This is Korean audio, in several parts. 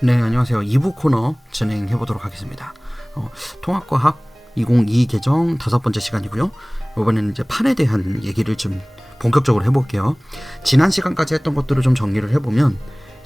네, 안녕하세요. 2부 코너 진행해 보도록 하겠습니다. 어, 통합과학 2022 개정 다섯 번째 시간이고요. 이번에는 이제 판에 대한 얘기를 좀 본격적으로 해볼게요. 지난 시간까지 했던 것들을 좀 정리를 해보면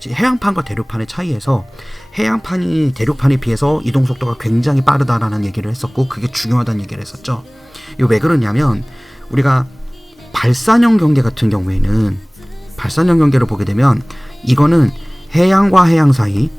해양판과 대륙판의 차이에서 해양판이 대륙판에 비해서 이동 속도가 굉장히 빠르다라는 얘기를 했었고 그게 중요하다는 얘기를 했었죠. 이거 왜 그러냐면 우리가 발산형 경계 같은 경우에는 발산형 경계를 보게 되면 이거는 해양과 해양 사이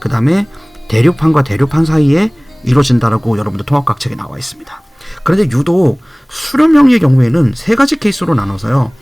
그 다음에 대륙판과 대륙판 사이에 이루어진다라고 여러분들 통합과학 책에 나와 있습니다. 그런데 유독 수렴형의 경우에는 세 가지 케이스로 나눠서요.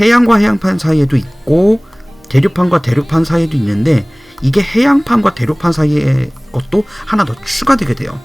해양과 해양판 사이에도 있고 대륙판과 대륙판 사이에도 있는데 이게 해양판과 대륙판 사이의 것도 하나 더 추가되게 돼요.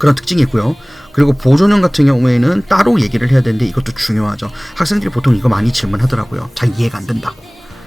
그런 특징이 있고요. 그리고 보존형 같은 경우에는 따로 얘기를 해야 되는데 이것도 중요하죠. 학생들이 보통 이거 많이 질문하더라고요. 잘 이해가 안 된다고.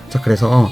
자, 그래서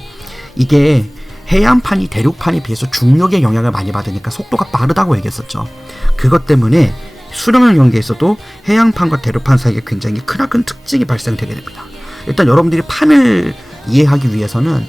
이게 해안판이 대륙판에 비해서 중력의 영향을 많이 받으니까 속도가 빠르다고 얘기했었죠. 그것 때문에 수렴형 경계에서도 해양판과 대륙판 사이에 굉장히 크나큰 특징이 발생되게 됩니다. 일단 여러분들이 판을 이해하기 위해서는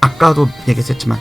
아까도 얘기했었지만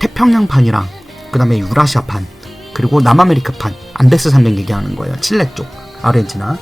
태평양판이랑 그 다음에 유라시아판 그리고 남아메리카판 안데스 산맥 얘기하는 거예요. 칠레 쪽 아르헨티나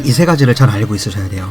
이 세 가지를 잘 알고 있으셔야 돼요.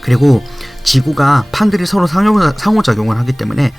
그리고 지구가 판들이 서로 상호, 상호작용을 하기 때문에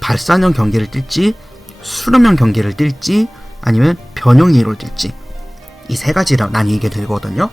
발산형 경계를 뛸지 수렴형 경계를 뛸지 아니면 변형이로 뛸지 이 세 가지로 나뉘게 되거든요.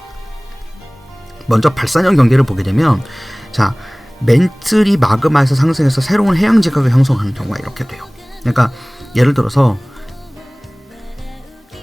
먼저 발산형 경계를 보게 되면 자 멘틀이 마그마에서 상승해서 새로운 해양 지각을 형성하는 경우가 이렇게 돼요. 그러니까 예를 들어서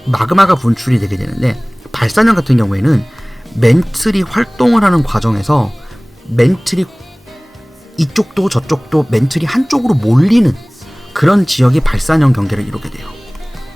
마그마가 분출이 되게 되는데 발산형 같은 경우에는 멘틀이 활동을 하는 과정에서 멘틀이 이쪽도 저쪽도 멘틀이 한쪽으로 몰리는 그런 지역이 발산형 경계를 이루게 돼요.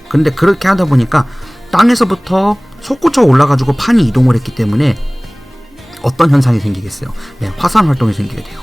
근데 그렇게 하다 보니까 땅에서부터 솟구쳐 올라가지고 판이 이동을 했기 때문에 어떤 현상이 생기겠어요? 네, 화산 활동이 생기게 돼요.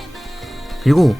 그리고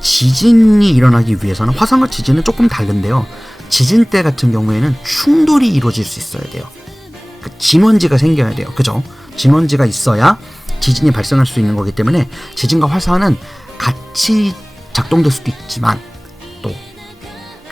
지진이 일어나기 위해서는 화산과 지진은 조금 다른데요. 지진 때 같은 경우에는 충돌이 이루어질 수 있어야 돼요. 그 진원지가 생겨야 돼요. 그죠? 진원지가 있어야 지진이 발생할 수 있는 거기 때문에 지진과 화산은 같이 작동될 수도 있지만 또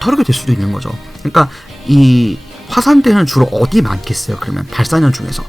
다르게 될 수도 있는 거죠. 그러니까 이 화산대는 주로 어디 많겠어요? 그러면 발산형 중에서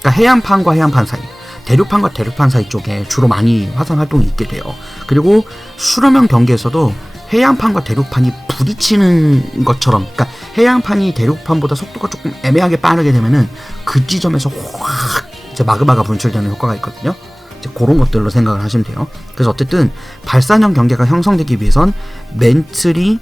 그러니까 해안판과 해안판 사이 대륙판과 대륙판 사이 쪽에 주로 많이 화산 활동이 있게 돼요. 그리고 수렴형 경계에서도 해양판과 대륙판이 부딪히는 것처럼, 그러니까 해양판이 대륙판보다 속도가 조금 애매하게 빠르게 되면은 그 지점에서 확 이제 마그마가 분출되는 효과가 있거든요. 이제 그런 것들로 생각을 하시면 돼요. 그래서 어쨌든 발산형 경계가 형성되기 위해선 멘틀이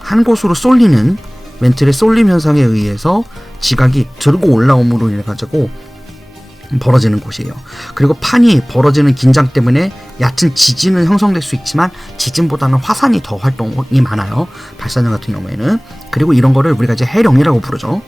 한 곳으로 쏠리는 멘틀의 쏠림 현상에 의해서 지각이 들고 올라옴으로 인해 가지고 벌어지는 곳이에요. 그리고 판이 벌어지는 긴장 때문에 얕은 지진은 형성될 수 있지만 지진보다는 화산이 더 활동이 많아요. 발산형 같은 경우에는 그리고 이런 거를 우리가 이제 해령이라고 부르죠.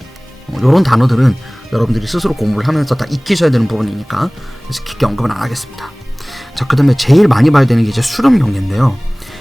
어, 이런 단어들은 여러분들이 스스로 공부를 하면서 다 익히셔야 되는 부분이니까 그래서 깊게 언급은 안 하겠습니다. 자, 그 다음에 제일 많이 봐야 되는 게 이제 수렴 경계인데요.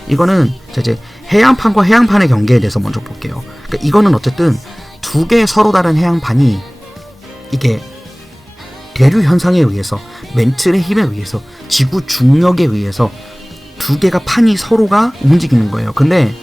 이거는 이제 해양판과 해양판의 경계에 대해서 먼저 볼게요. 그러니까 이거는 어쨌든 두 개의 서로 다른 해양판이 이게 대류 현상에 의해서 멘틀의 힘에 의해서 지구 중력에 의해서 두 개가 판이 서로가 움직이는 거예요. 근데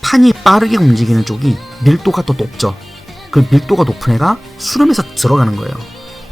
판이 빠르게 움직이는 쪽이 밀도가 더 높죠. 그 밀도가 높은 애가 수렴에서 들어가는 거예요.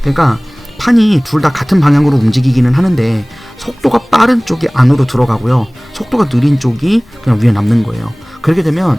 그러니까 판이 둘 다 같은 방향으로 움직이기는 하는데 속도가 빠른 쪽이 안으로 들어가고요. 속도가 느린 쪽이 그냥 위에 남는 거예요. 그렇게 되면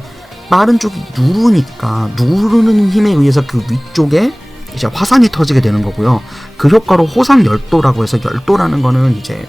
빠른 쪽이 누르니까 누르는 힘에 의해서 그 위쪽에 이제 화산이 터지게 되는 거고요. 그 효과로 호상 열도라고 해서 열도라는 거는 이제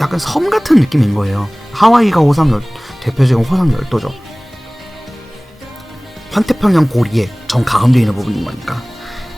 약간 섬 같은 느낌인 거예요. 하와이가 호상 열 대표적인 호상 열도죠. 환태평양 고리에 정 가운데 있는 부분인 거니까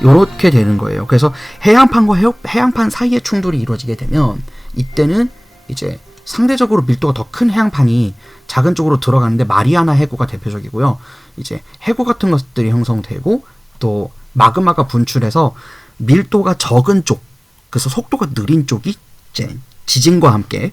이렇게 되는 거예요. 그래서 해양판과 해양판 사이의 충돌이 이루어지게 되면 이때는 이제 상대적으로 밀도가 더 큰 해양판이 작은 쪽으로 들어가는데 마리아나 해구가 대표적이고요. 이제 해구 같은 것들이 형성되고 또 마그마가 분출해서 밀도가 적은 쪽, 그래서 속도가 느린 쪽이 이제 지진과 함께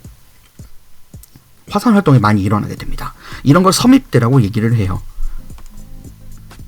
화산 활동이 많이 일어나게 됩니다. 이런 걸 섬입대라고 얘기를 해요.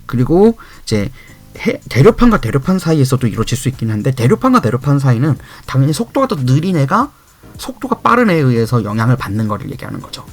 그리고 이제 해, 대류판과 대류판 사이에서도 이루어질 수 있긴 한데 대류판과 대류판 사이는 당연히 속도가 더 느린 애가 속도가 빠른 애에 의해서 영향을 받는 거를 얘기하는 거죠.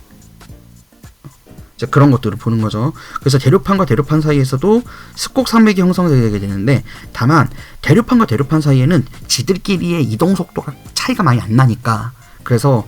이제 그런 것들을 보는 거죠. 그래서 대류판과 대류판 사이에서도 습곡 산맥이 형성되게 되는데 다만 대류판과 대류판 사이에는 지들끼리의 이동 속도가 차이가 많이 안 나니까 그래서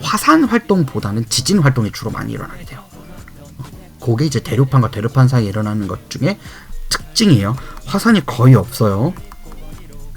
화산 활동보다는 지진 활동이 주로 많이 일어나게 돼요. 그게 이제 대류판과 대류판 사이에 일어나는 것 중에 특징이에요. 화산이 거의 없어요.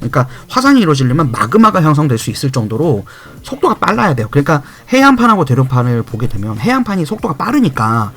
그러니까 화산이 이루어지려면 마그마가 형성될 수 있을 정도로 속도가 빨라야 돼요. 그러니까 해안판하고 대륙판을 보게 되면 해안판이 속도가 빠르니까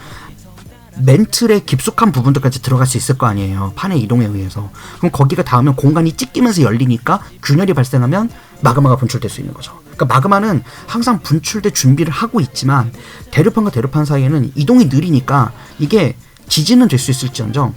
멘틀의 깊숙한 부분들까지 들어갈 수 있을 거 아니에요. 판의 이동에 의해서. 그럼 거기가 닿으면 공간이 찢기면서 열리니까 균열이 발생하면 마그마가 분출될 수 있는 거죠. 그러니까 마그마는 항상 분출될 준비를 하고 있지만 대륙판과 대륙판 사이에는 이동이 느리니까 이게 지진은 될 수 있을지언정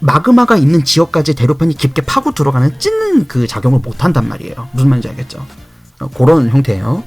마그마가 있는 지역까지 대로판이 깊게 파고 들어가는 찢는 그 작용을 못 한단 말이에요. 무슨 말인지 알겠죠? 어, 그런 형태예요.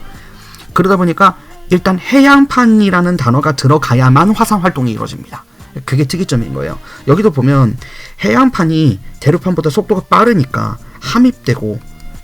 그러다 보니까 일단 해양판이라는 단어가 들어가야만 화산 활동이 이루어집니다. 그게 특이점인 거예요. 여기도 보면 해양판이 대륙판보다 속도가 빠르니까 함입되고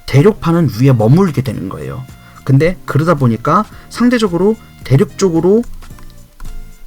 대륙판은 위에 머물게 되는 거예요. 근데 그러다 보니까 상대적으로 대륙 쪽으로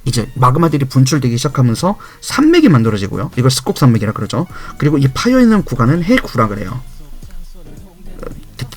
이제 마그마들이 분출되기 시작하면서 산맥이 만들어지고요. 이걸 습곡 산맥이라 그러죠. 그리고 이 파여 있는 구간은 해구라 그래요.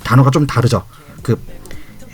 단어가 좀 다르죠. 그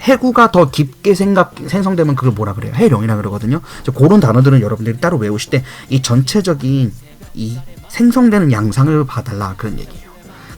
해구가 더 깊게 생각 생성되면 그걸 뭐라 그래요? 해령이라 그러거든요. 그런 단어들은 여러분들이 따로 외우실 때 이 전체적인 이 생성되는 양상을 봐달라 그런 얘기예요.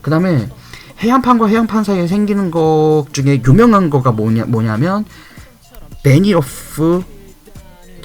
그 다음에 해안판과 해안판 사이에 생기는 것 중에 유명한 거가 뭐냐 뭐냐면 베니오프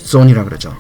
존이라 그러죠.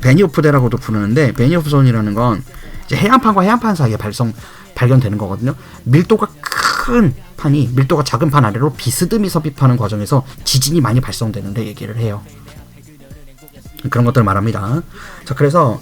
베니오프대라고도 부르는데 베니오프 존이라는 건 이제 해안판과 해안판 사이에 발성 발견되는 거거든요. 밀도가 큰 판이 밀도가 작은 판 아래로 비스듬히 섭입하는 과정에서 지진이 많이 발생되는데 얘기를 해요. 그런 것들을 말합니다. 자, 그래서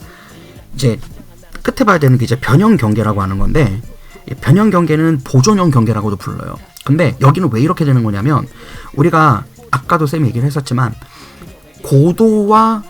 이제 끝에 봐야 되는 게 이제 변형 경계라고 하는 건데 변형 경계는 보존형 경계라고도 불러요. 근데 여기는 왜 이렇게 되는 거냐면 우리가 아까도 쌤이 얘기를 했었지만 고도와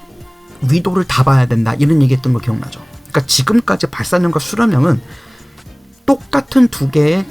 위도를 다 봐야 된다 이런 얘기했던 거 기억나죠? 그러니까 지금까지 발사령과 수렴령은 똑같은 두 개의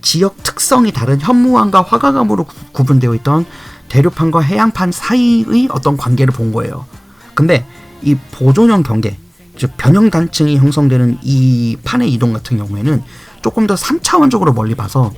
지역 특성이 다른 현무암과 화가감으로 구, 분되어 있던 대륙판과 해양판 사이의 어떤 관계를 본 거예요. 근데 이 보존형 경계, 즉 변형 단층이 형성되는 이 판의 이동 같은 경우에는 조금 더 3차원적으로 멀리 봐서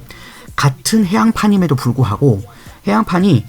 같은 해양판임에도 불구하고 해양판이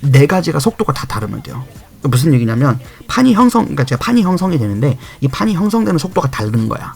네 가지가 속도가 다 다르면 돼요. 무슨 얘기냐면 판이 형성, 그러니까 제가 판이 형성이 되는데 이 판이 형성되는 속도가 다른 거야.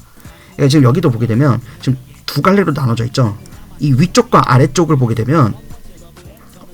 그러니까 지금 여기도 보게 되면 지금 두 갈래로 나눠져 있죠. 이 위쪽과 아래쪽을 보게 되면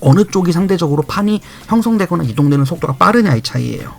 어느 쪽이 상대적으로 판이 형성되거나 이동되는 속도가 빠르냐의 차이예요.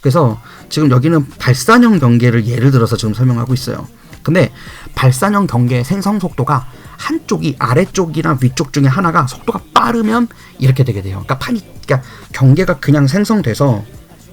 그래서 지금 여기는 발산형 경계를 예를 들어서 지금 설명하고 있어요. 근데 발산형 경계 생성 속도가 한쪽이 아래쪽이나 위쪽 중에 하나가 속도가 빠르면 이렇게 되게 돼요. 그러니까 판이 그러니까 경계가 그냥 생성돼서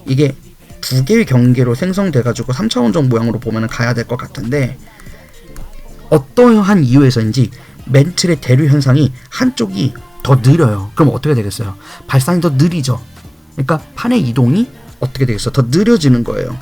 이게 두 개의 경계로 생성돼 가지고 3차원적 모양으로 보면 가야 될 것 같은데 어떠한 이유에서인지 멘틀의 대류 현상이 한쪽이 더 느려요. 그럼 어떻게 되겠어요? 발산이 더 느리죠. 그러니까 판의 이동이 어떻게 되겠어? 더 느려지는 거예요.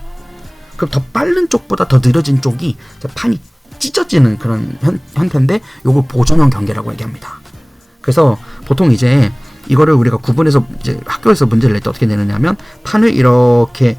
그럼 더 빠른 쪽보다 더 느려진 쪽이 판이 찢어지는 그런 현, 형태인데 요걸 보존형 경계라고 얘기합니다. 그래서 보통 이제 이거를 우리가 구분해서 이제 학교에서 문제를 낼 때 어떻게 내느냐면 판을 이렇게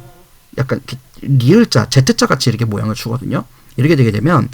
약간 리을자, Z자 같이 이렇게 모양을 주거든요. 이렇게 되게 되면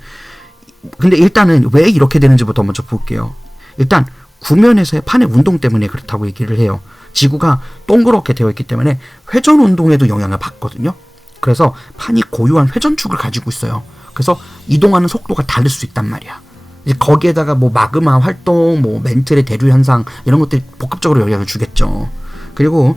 근데 일단은 왜 이렇게 되는지부터 먼저 볼게요. 일단 구면에서의 판의 운동 때문에 그렇다고 얘기를 해요. 지구가 동그랗게 되어 있기 때문에 회전 운동에도 영향을 받거든요. 그래서 판이 고유한 회전축을 가지고 있어요. 그래서 이동하는 속도가 다를 수 있단 말이야. 이제 거기에다가 뭐 마그마 활동, 뭐 멘틀의 대류 현상 이런 것들이 복합적으로 영향을 주겠죠. 그리고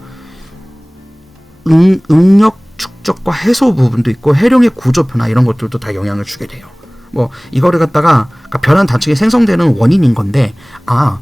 응, 응력 축적과 해소 부분도 있고 해령의 구조 변화 이런 것들도 다 영향을 주게 돼요. 뭐 이거를 갖다가 그러니까 변환 단층이 생성되는 원인인 건데 아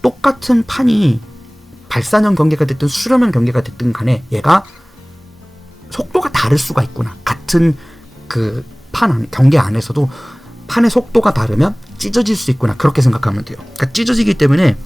똑같은 판이 발산형 경계가 됐든 수렴형 경계가 됐든 간에 얘가 속도가 다를 수가 있구나. 같은 그 판 경계 안에서도 판의 속도가 다르면 찢어질 수 있구나 그렇게 생각하면 돼요. 그러니까 찢어지기 때문에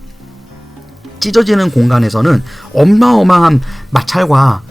찢어지는 공간에서는 어마어마한 마찰과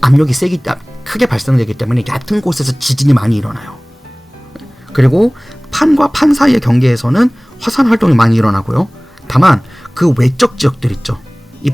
압력이 세기 크게 발생되기 때문에 얕은 곳에서 지진이 많이 일어나요. 그리고 판과 판 사이의 경계에서는 화산 활동이 많이 일어나고요. 다만 그 외적 지역들 있죠. 이,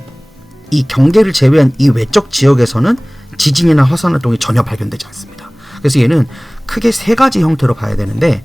이 경계를 제외한 이 외적 지역에서는 지진이나 화산 활동이 전혀 발견되지 않습니다. 그래서 얘는 크게 세 가지 형태로 봐야 되는데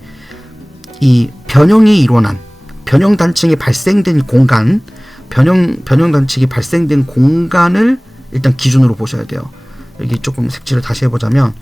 이 변형이 일어난 변형 단층이 발생된 공간 변형 변형 단층이 발생된 공간을 일단 기준으로 보셔야 돼요. 여기 조금 색칠을 다시 해보자면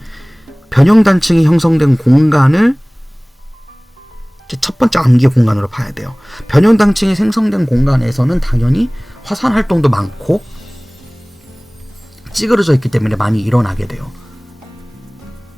변형 단층이 형성된 공간을 첫 번째 암기 공간으로 봐야 돼요. 변형 단층이 생성된 공간에서는 당연히 화산 활동도 많고 찌그러져 있기 때문에 많이 일어나게 돼요.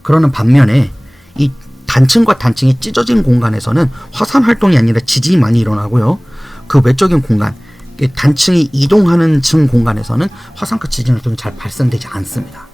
그러는 반면에 이 단층과 단층이 찢어진 공간에서는 화산 활동이 아니라 지진이 많이 일어나고요. 그 외적인 공간, 이 단층이 이동하는 층 공간에서는 화산과 지진 활동이 잘 발생되지 않습니다.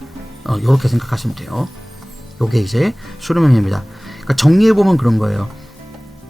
어, 이렇게 생각하시면 돼요. 요게 이제 수렴형입니다. 그러니까 정리해 보면 그런 거예요.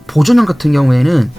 보존형 같은 경우에는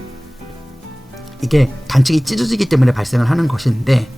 이게 단층이 찢어지기 때문에 발생을 하는 것인데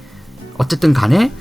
어쨌든 간에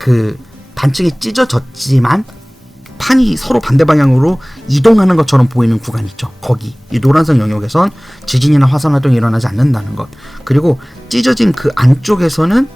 그 단층이 찢어졌지만 판이 서로 반대 방향으로 이동하는 것처럼 보이는 구간이 있죠. 거기 이 노란색 영역에선 지진이나 화산 활동이 일어나지 않는다는 것. 그리고 찢어진 그 안쪽에서는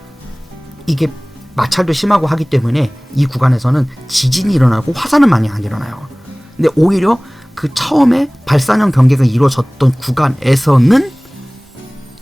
이게 마찰도 심하고 하기 때문에 이 구간에서는 지진이 일어나고 화산은 많이 안 일어나요. 근데 오히려 그 처음에 발산형 경계가 이루어졌던 구간에서는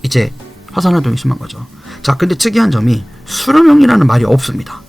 이제 화산 활동이 심한 거죠. 자, 근데 특이한 점이 수렴형이라는 말이 없습니다.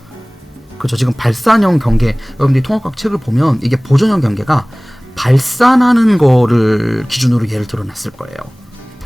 그죠? 지금 발산형 경계, 여러분들이 통합학 책을 보면 이게 보존형 경계가 발산하는 거를 기준으로 예를 들어 놨을 거예요.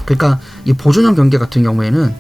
그러니까 이 보존형 경계 같은 경우에는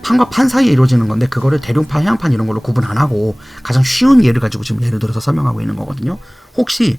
판과 판 사이에 이루어지는 건데 그거를 대륙판, 해양판 이런 걸로 구분 안 하고 가장 쉬운 예를 가지고 지금 예를 들어서 설명하고 있는 거거든요. 혹시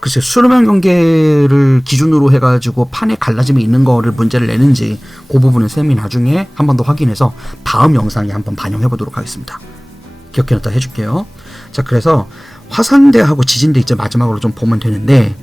글쎄 수렴형 경계를 기준으로 해가지고 판에 갈라짐이 있는 거를 문제를 내는지 그 부분은 쌤이 나중에 한 번 더 확인해서 다음 영상에 한번 반영해 보도록 하겠습니다. 기억해 놨다 해줄게요. 자, 그래서 화산대하고 지진대 이제 마지막으로 좀 보면 되는데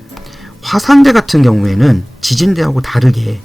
화산대 같은 경우에는 지진대하고 다르게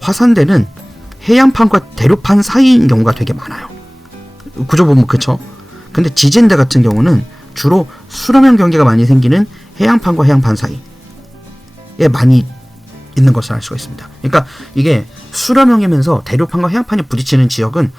화산대는 해양판과 대륙판 사이인 경우가 되게 많아요. 구조 보면 그쵸? 근데 지진대 같은 경우는 주로 수렴형 경계가 많이 생기는 해양판과 해양판 사이에 많이 있는 것을 알 수가 있습니다. 그러니까 이게 수렴형이면서 대륙판과 해양판이 부딪히는 지역은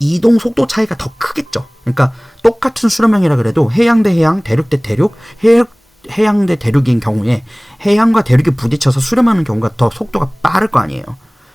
이동 속도 차이가 더 크겠죠. 그러니까 똑같은 수렴형이라 그래도 해양 대 해양, 대륙 대 대륙, 해, 해양 대 대륙인 경우에 해양과 대륙이 부딪혀서 수렴하는 경우가 더 속도가 빠를 거 아니에요.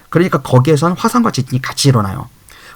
그러니까 거기에선 화산과 지진이 같이 일어나요.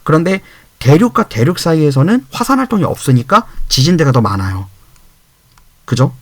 그런데 대륙과 대륙 사이에서는 화산 활동이 없으니까 지진대가 더 많아요. 그죠?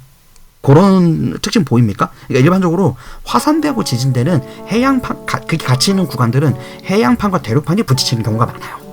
그런 특징 보입니까? 그러니까 일반적으로 화산대하고 지진대는 해양판, 가, 그게 같이 있는 구간들은 해양판과 대륙판이 부딪히는 경우가 많아요.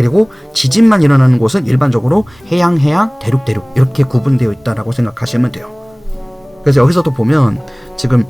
그리고 지진만 일어나는 곳은 일반적으로 해양, 해양, 대륙, 대륙 이렇게 구분되어 있다라고 생각하시면 돼요. 그래서 여기서도 보면 지금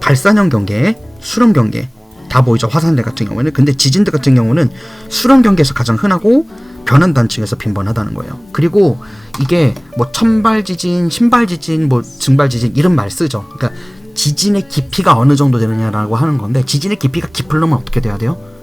발산형 경계, 수렴 경계 다 보이죠 화산대 같은 경우에는 근데 지진대 같은 경우는 수렴 경계에서 가장 흔하고 변환 단층에서 빈번하다는 거예요. 그리고 이게 뭐 천발 지진, 신발 지진, 뭐 증발 지진 이런 말 쓰죠. 그러니까 지진의 깊이가 어느 정도 되느냐라고 하는 건데 지진의 깊이가 깊으려면 어떻게 돼야 돼요?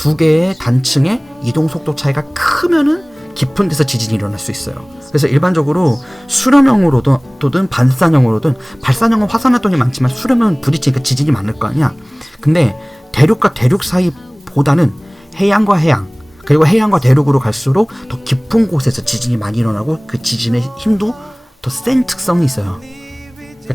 어, 두 개의 단층의 이동 속도 차이가 크면은 깊은 데서 지진이 일어날 수 있어요. 그래서 일반적으로 수렴형으로든 반산형으로든 발산형은 화산 활동이 많지만 수렴은 부딪히니까 지진이 많을 거 아니야. 근데 대륙과 대륙 사이보다는 해양과 해양 그리고 해양과 대륙으로 갈수록 더 깊은 곳에서 지진이 많이 일어나고 그 지진의 힘도 더 센 특성이 있어요. 그러니까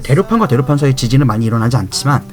대륙판과 대륙판 사이 지진은 많이 일어나지 않지만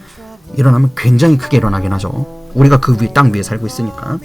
일어나면 굉장히 크게 일어나긴 하죠. 우리가 그 위, 땅 위에 살고 있으니까.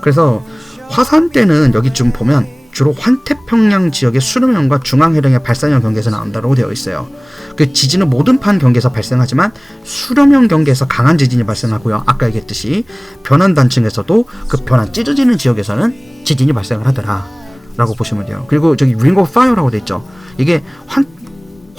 그래서 화산 때는 여기 좀 보면 주로 환태평양 지역의 수렴형과 중앙해령의 발산형 경계에서 나온다고 되어 있어요. 그 지진은 모든 판 경계에서 발생하지만 수렴형 경계에서 강한 지진이 발생하고요. 아까 얘기했듯이 변환 단층에서도 그 변환 찢어지는 지역에서는 지진이 발생을 하더라. 라고 보시면 돼요. 그리고 저기 링 오브 파이어라고 돼 있죠. 이게 환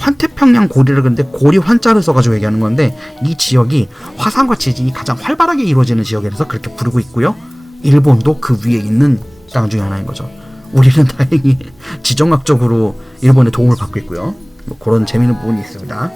환태평양 고리를 근데 고리 환자를 써가지고 얘기하는 건데 이 지역이 화산과 지진이 가장 활발하게 이루어지는 지역이라서 그렇게 부르고 있고요. 일본도 그 위에 있는 땅 중에 하나인 거죠. 우리는 다행히 지정학적으로 일본의 도움을 받고 있고요. 뭐 그런 재미있는 부분이 있습니다.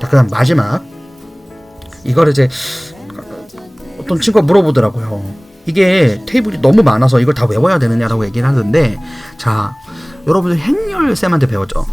자, 그다음 마지막 이걸 이제 어떤 친구가 물어보더라고요. 이게 테이블이 너무 많아서 이걸 다 외워야 되느냐라고 얘기를 하는데 자 여러분들 행렬 쌤한테 배웠죠?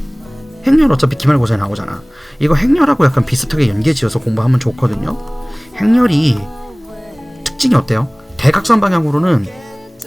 행렬 어차피 기말고사에 나오잖아. 이거 행렬하고 약간 비슷하게 연계 지어서 공부하면 좋거든요. 행렬이 특징이 어때요? 대각선 방향으로는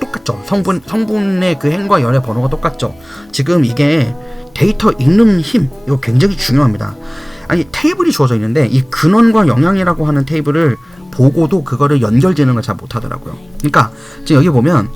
똑같죠. 성분 성분의 그 행과 열의 번호가 똑같죠. 지금 이게 데이터 읽는 힘 이거 굉장히 중요합니다. 아니 테이블이 주어져 있는데 이 근원과 영향이라고 하는 테이블을 보고도 그거를 연결되는 걸잘 못하더라고요. 그러니까 지금 여기 보면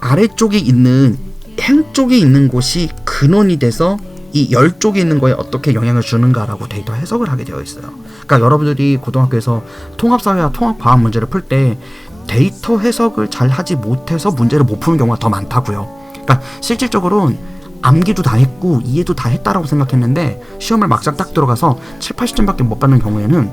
아래쪽에 있는 행 쪽에 있는 곳이 근원이 돼서 이 열 쪽에 있는 거에 어떻게 영향을 주는가라고 데이터 해석을 하게 되어 있어요. 그러니까 여러분들이 고등학교에서 통합사회와 통합과학 문제를 풀 때 데이터 해석을 잘 하지 못해서 문제를 못 푸는 경우가 더 많다고요. 그러니까 실질적으로는 암기도 다 했고 이해도 다 했다라고 생각했는데 시험을 막상 딱 들어가서 7, 80점밖에 못 받는 경우에는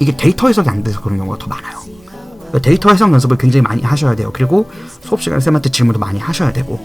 이게 데이터 해석이 안 돼서 그런 경우가 더 많아요. 그러니까 데이터 해석 연습을 굉장히 많이 하셔야 돼요. 그리고 수업 시간에 쌤한테 질문도 많이 하셔야 되고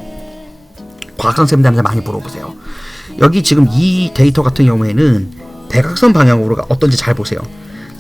과학 선생님들한테 많이 물어보세요. 여기 지금 이 데이터 같은 경우에는 대각선 방향으로가 어떤지 잘 보세요.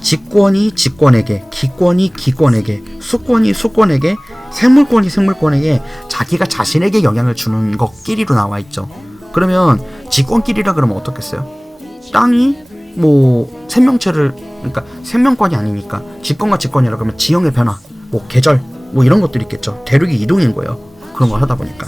직권이 직권에게, 기권이 기권에게, 수권이 수권에게, 생물권이 생물권에게 자기가 자신에게 영향을 주는 것끼리로 나와 있죠. 그러면 직권끼리라 그러면 어떻겠어요? 땅이 뭐 생명체를 그러니까 생명권이 아니니까 직권과 직권이라 그러면 지형의 변화, 뭐 계절, 뭐 이런 것들이 있겠죠. 대륙이 이동인 거예요. 그런 걸 하다 보니까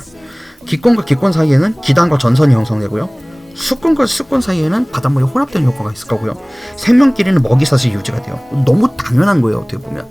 기권과 기권 사이에는 기단과 전선이 형성되고요. 수권과 수권 사이에는 바닷물이 혼합되는 효과가 있을 거고요. 생명끼리는 먹이사슬 유지가 돼요. 너무 당연한 거예요. 어떻게 보면.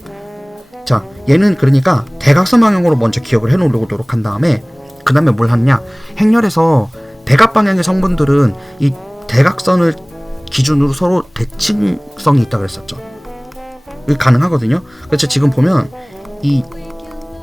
자, 얘는 그러니까 대각선 방향으로 먼저 기억을 해놓도록 한 다음에 그 다음에 뭘 하느냐? 행렬에서 대각 방향의 성분들은 이 대각선을 기준으로 서로 대칭성이 있다 그랬었죠. 가능하거든요. 그래서 지금 보면 이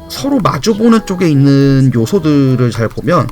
서로 마주보는 쪽에 있는 요소들을 잘 보면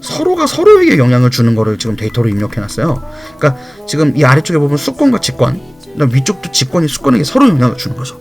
서로가 서로에게 영향을 주는 거를 지금 데이터로 입력해놨어요. 그러니까 지금 이 아래쪽에 보면 수권과 직권, 그다음 위쪽도 직권이 수권에게 서로 영향을 주는 거죠.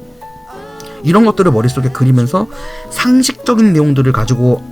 이런 것들을 머릿속에 그리면서 상식적인 내용들을 가지고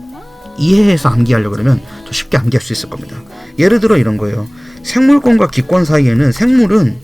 이해해서 암기하려 그러면 더 쉽게 암기할 수 있을 겁니다. 예를 들어 이런 거예요. 생물권과 기권 사이에는 생물은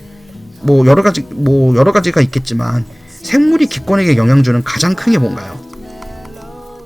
뭐 여러 가지 뭐 여러 가지가 있겠지만 생물이 기권에게 영향 주는 가장 큰 게 뭔가요?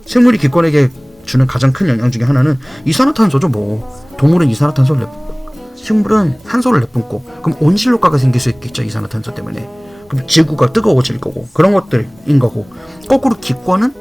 생물이 기권에게 주는 가장 큰 영향 중에 하나는 이산화탄소죠. 뭐 동물은 이산화탄소를 내뿜고 식물은 산소를 내뿜고 그럼 온실효과가 생길 수 있겠죠. 이산화탄소 때문에 그럼 지구가 뜨거워질 거고 그런 것들인 거고 거꾸로 기권은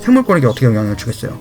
생물권에게 어떻게 영향을 주겠어요?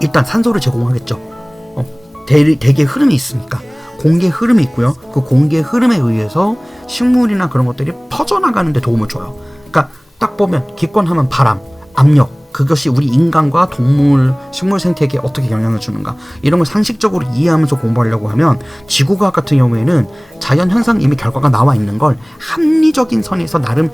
일단 산소를 제공하겠죠. 어, 대, 대기의 흐름이 있으니까 공기의 흐름이 있고요. 그 공기의 흐름에 의해서 식물이나 그런 것들이 퍼져나가는 데 도움을 줘요. 그러니까 딱 보면 기권하면 바람, 압력 그것이 우리 인간과 동물, 식물 생태계에 어떻게 영향을 주는가 이런 걸 상식적으로 이해하면서 공부하려고 하면 지구과학 같은 경우에는 자연 현상 이미 결과가 나와 있는 걸 합리적인 선에서 나름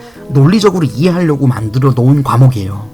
논리적으로 이해하려고 만들어 놓은 과목이에요.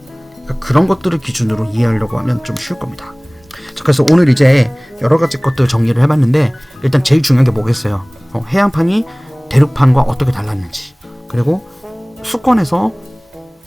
그러니까 그런 것들을 기준으로 이해하려고 하면 좀 쉬울 겁니다. 자, 그래서 오늘 이제 여러 가지 것들 정리를 해봤는데 일단 제일 중요한 게 뭐겠어요? 어, 해양판이 대륙판과 어떻게 달랐는지 그리고 수권에서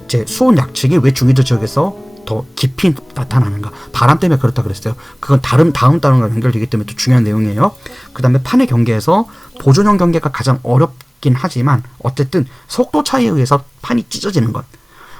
이제 수온 약측이 왜 중위도 지역에서 더 깊이 나타나는가? 바람 때문에 그렇다 그랬어요. 그건 다른 다음 단어가 연결되기 때문에 또 중요한 내용이에요. 그 다음에 판의 경계에서 보존형 경계가 가장 어렵긴 하지만 어쨌든 속도 차이에 의해서 판이 찢어지는 것.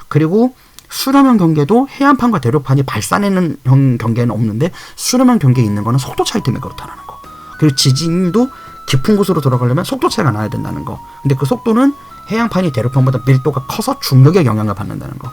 그리고 수렴형 경계도 해안판과 대륙판이 발산하는 형 경계는 없는데 수렴형 경계에 있는 거는 속도 차이 때문에 그렇다는 거. 그리고 지진도 깊은 곳으로 들어가려면 속도 차이가 나야 된다는 거. 근데 그 속도는 해양판이 대륙판보다 밀도가 커서 중력의 영향을 받는다는 거.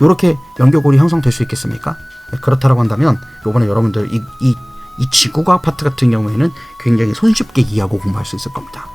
이렇게 연결고리 형성될 수 있겠습니까? 네, 그렇다고 한다면 이번에 여러분들 이, 이, 이 지구과학 파트 같은 경우에는 굉장히 손쉽게 이해하고 공부할 수 있을 겁니다.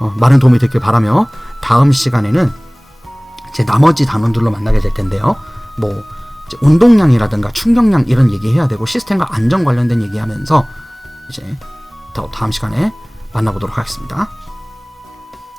어, 많은 도움이 됐길 바라며 다음 시간에는 이제 나머지 단원들로 만나게 될 텐데요. 뭐 운동량이라든가 충격량 이런 얘기 해야 되고 시스템과 안전 관련된 얘기하면서 이제 더 다음 시간에 만나보도록 하겠습니다.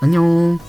안녕.